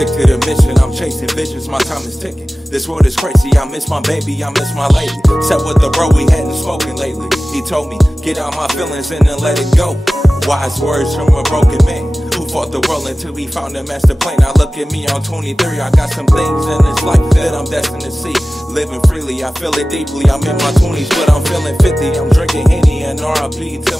stick to the mission. I'm chasing visions, my time is ticking. This world is crazy. I miss my baby, I miss my lady. Sat with the bro, we hadn't spoken lately. He told me, get out my feelings and then let it go. Wise words from a broken man who fought the world until he found a master plan. Now look at me on 23. I got some things in this life that I'm destined to see. Living freely, I feel it deeply. I'm in my 20s, but I'm feeling 50. I'm drinking Henny and RIP to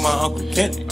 my Uncle Kenny.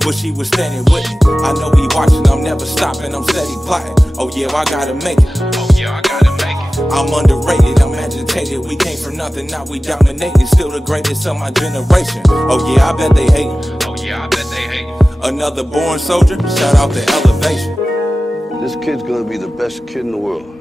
But she was standing with me. I know he watching, I'm never stopping, I'm steady plotting. Oh yeah, I gotta make it. Oh yeah, I gotta make it. I'm underrated, I'm agitated. We came from nothing, now we dominating. Still the greatest of my generation. Oh yeah, I bet they hate. Oh yeah, I bet they hate. Another born soldier, shout out to L.Levation. This kid's gonna be the best kid in the world.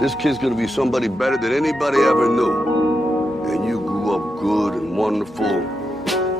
This kid's gonna be somebody better than anybody ever knew. And you grew up good and wonderful.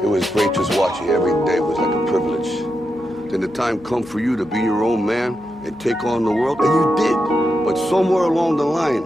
It was great just watching every day was like a privilege. Then the time come for you to be your own man and take on the world, and you did. But somewhere along the line,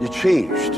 you changed.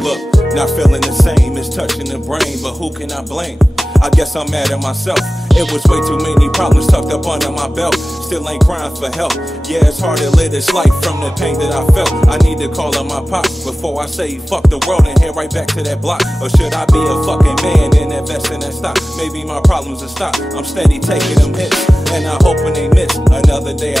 Look, not feeling the same as touching the brain, but who can I blame? I guess I'm mad at myself. It was way too many problems tucked up under my belt. Still ain't crying for help. Yeah, it's hard to live this life from the pain that I felt. I need to call on my pops before I say fuck the world and head right back to that block. Or should I be a fucking man and invest in that stock? Maybe my problems will stop. I'm steady taking them hits, and I hope when they miss. Another day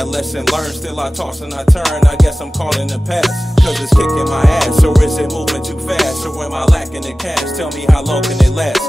a lesson learned. Still I toss and I turn. I guess I'm calling the past, cause it's kicking my ass. Or is it moving too fast? Or am I lacking the cash? Tell me how long can it last?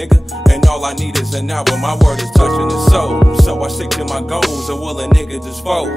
Nigga. And all I need is an hour. My word is touching the soul. So I stick to my goals, or will a nigga just fold?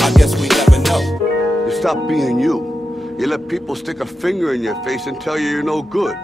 I guess we never know. You stop being you. You let people stick a finger in your face and tell you you're no good.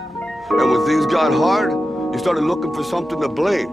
And when things got hard, you started looking for something to blame,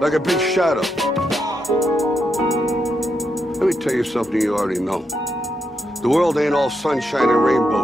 like a big shadow. Let me tell you something you already know. The world ain't all sunshine and rainbows.